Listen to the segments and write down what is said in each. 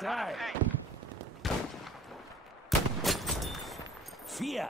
die. Vier.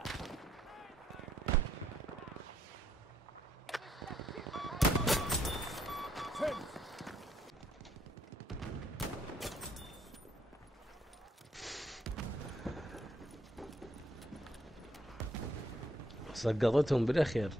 سقطتهم بالأخير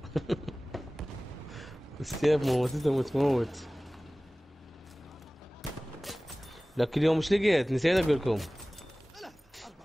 السيف موتتهم وتموت لك اليوم إيش لقيت نسيت أقول لكم.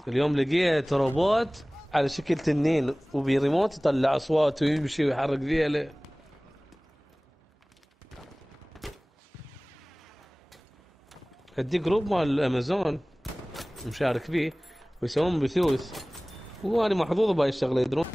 اليوم لقيت روبوت على شكل تنين وبريموت يطلع اصوات ويمشي ويحرك فيها له عندي group مال امازون مشارك فيه ويسوون بثوث. وأنا محظوظ بهاي الشغلة يدرون؟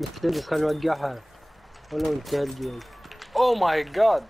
مرسيدس خلينا نوقعها ولو انتهى الجيم Oh my god.